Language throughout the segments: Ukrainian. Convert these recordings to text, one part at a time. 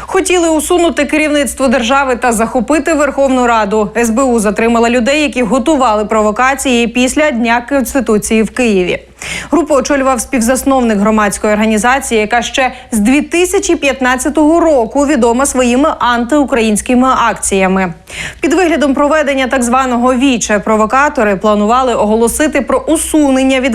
Хотіли усунути керівництво держави та захопити Верховну Раду. СБУ затримала людей, які готували провокації після Дня Конституції в Києві. Групу очолював співзасновник громадської організації, яка ще з 2015 року відома своїми антиукраїнськими акціями. Під виглядом проведення так званого віче провокатори планували оголосити про усунення від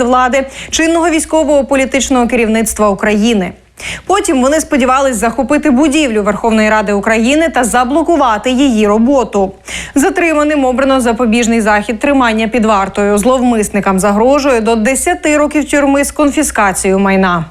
влади чинного військового політичного керівництва України. Потім вони сподівались захопити будівлю Верховної Ради України та заблокувати її роботу. Затриманим обрано запобіжний захід тримання під вартою. Зловмисникам загрожує до 10 років тюрми з конфіскацією майна.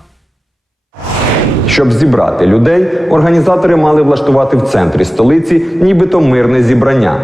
Щоб зібрати людей, організатори мали влаштувати в центрі столиці нібито мирне зібрання.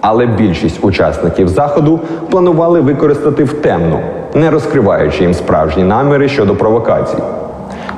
Але більшість учасників заходу планували використати в темну, не розкриваючи їм справжні наміри щодо провокацій.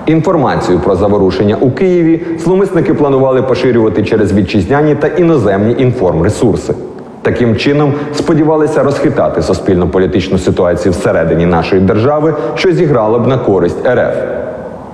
Інформацію про заворушення у Києві зловмисники планували поширювати через вітчизняні та іноземні інформресурси. Таким чином сподівалися розхитати суспільно-політичну ситуацію всередині нашої держави, що зіграло б на користь РФ.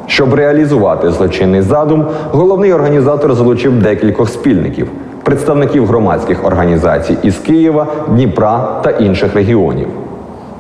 Щоб реалізувати злочинний задум, головний організатор залучив декількох спільників, представників громадських організацій із Києва, Дніпра та інших регіонів.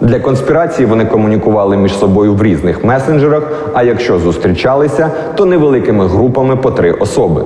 Для конспірації вони комунікували між собою в різних месенджерах, а якщо зустрічалися, то невеликими групами по три особи.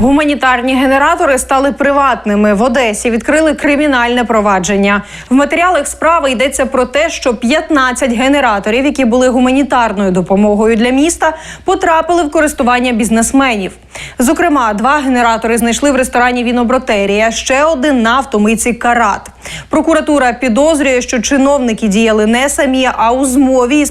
Гуманітарні генератори стали приватними. В Одесі відкрили кримінальне провадження. В матеріалах справи йдеться про те, що 15 генераторів, які були гуманітарною допомогою для міста, потрапили в користування бізнесменів. Зокрема, два генератори знайшли в ресторані Вінобротерія, ще один на автомийці Карат. Прокуратура підозрює, що чиновники діяли не самі, а у змові із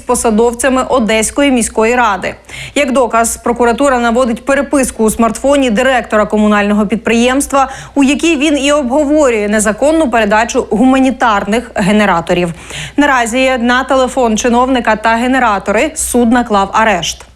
посадовцями Одеської міської ради. Як доказ, прокуратура наводить переписку у смартфоні директора комунального підприємства, у якій він і обговорює незаконну передачу гуманітарних генераторів. Наразі на телефон чиновника та генератори суд наклав арешт.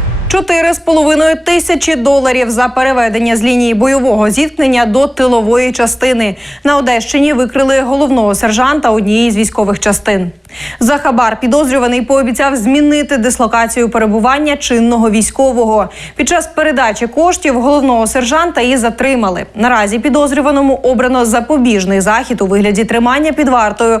Чотири з половиною тисячі доларів за переведення з лінії бойового зіткнення до тилової частини. На Одещині викрили головного сержанта однієї з військових частин. За хабар підозрюваний пообіцяв змінити дислокацію перебування чинного військового. Під час передачі коштів головного сержанта і затримали. Наразі підозрюваному обрано запобіжний захід у вигляді тримання під вартою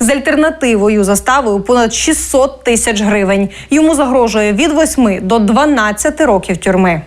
з альтернативою заставою понад 600 тисяч гривень. Йому загрожує від 8 до 12 років тюрми.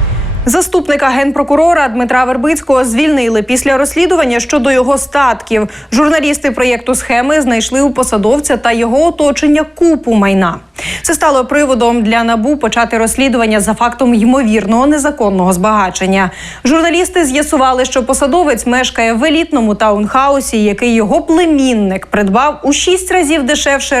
Заступника генпрокурора Дмитра Вербицького звільнили після розслідування щодо його статків. Журналісти проєкту схеми знайшли у посадовця та його оточення купу майна. Це стало приводом для набу почати розслідування за фактом ймовірного незаконного збагачення. Журналісти з'ясували, що посадовець мешкає в елітному таунхаусі, який його племінник придбав у шість разів дешевше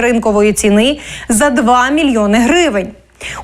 ринкової ціни за 2 мільйони гривень.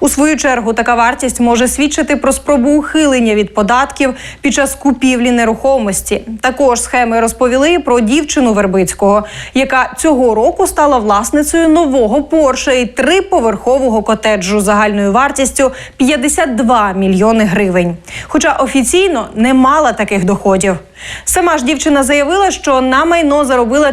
У свою чергу така вартість може свідчити про спробу ухилення від податків під час купівлі нерухомості. Також схеми розповіли про дівчину Вербицького, яка цього року стала власницею нового Порше і триповерхового котеджу загальною вартістю 52 мільйони гривень. Хоча офіційно не мала таких доходів. Сама ж дівчина заявила, що на майно заробила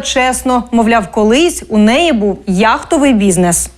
чесно. Мовляв, колись у неї був яхтовий бізнес.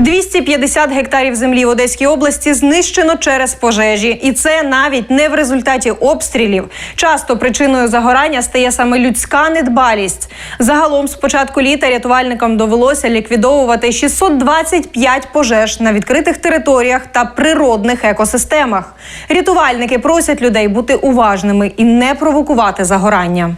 250 гектарів землі в Одеській області знищено через пожежі, і це навіть не в результаті обстрілів. Часто причиною загорання стає саме людська недбалість. Загалом, з початку літа рятувальникам довелося ліквідовувати 625 пожеж на відкритих територіях та природних екосистемах. Рятувальники просять людей бути уважними і не провокувати загорання.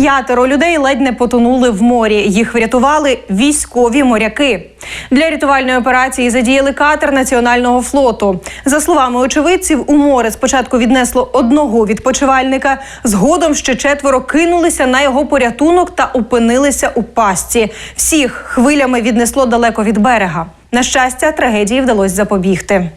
П'ятеро людей ледь не потонули в морі. Їх врятували військові моряки. Для рятувальної операції задіяли катер національного флоту. За словами очевидців, у море спочатку віднесло одного відпочивальника. Згодом ще четверо кинулися на його порятунок та опинилися у пастці. Всіх хвилями віднесло далеко від берега. На щастя, трагедії вдалося запобігти.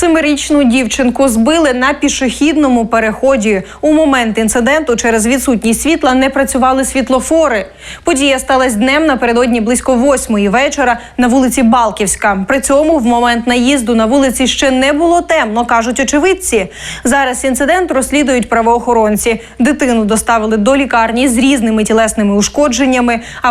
Семирічну дівчинку збили на пішохідному переході. У момент інциденту через відсутність світла не працювали світлофори. Подія сталася днем напередодні близько восьмої вечора на вулиці Балківська. При цьому в момент наїзду на вулиці ще не було темно, кажуть очевидці. Зараз інцидент розслідують правоохоронці. Дитину доставили до лікарні з різними тілесними ушкодженнями, а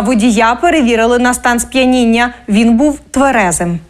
водія перевірили на стан сп'яніння. Він був тверезим.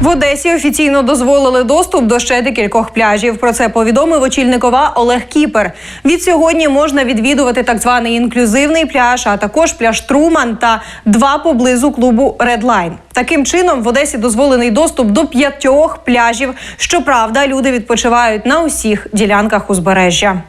В Одесі офіційно дозволили доступ до ще декількох пляжів. Про це повідомив очільник ОВА Олег Кіпер. Від сьогодні можна відвідувати так званий інклюзивний пляж, а також пляж Труман та два поблизу клубу Редлайн. Таким чином в Одесі дозволений доступ до п'ятьох пляжів. Щоправда, люди відпочивають на усіх ділянках узбережжя.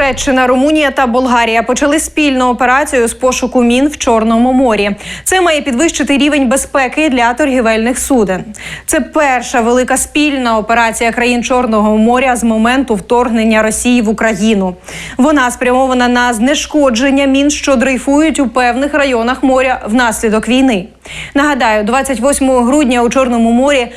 Туреччина, Румунія та Болгарія почали спільну операцію з пошуку мін в Чорному морі. Це має підвищити рівень безпеки для торгівельних суден. Це перша велика спільна операція країн Чорного моря з моменту вторгнення Росії в Україну. Вона спрямована на знешкодження мін, що дрейфують у певних районах моря внаслідок війни. Нагадаю, 28 грудня у Чорному морі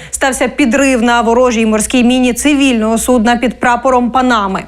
стався підрив на ворожій морській міні цивільного судна під прапором Панами.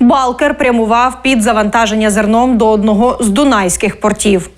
Балкер прямував під завантаження зерном до одного з дунайських портів.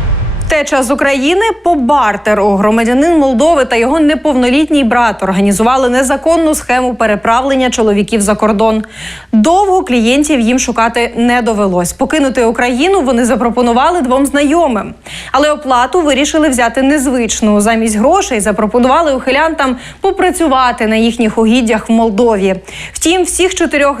Втеча з України по бартеру. Громадянин Молдови та його неповнолітній брат організували незаконну схему переправлення чоловіків за кордон. Довго клієнтів їм шукати не довелось. Покинути Україну вони запропонували двом знайомим, але оплату вирішили взяти незвичну. Замість грошей запропонували ухилянтам попрацювати на їхніх угіддях в Молдові. Втім, всіх чотирьох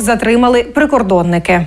затримали прикордонники.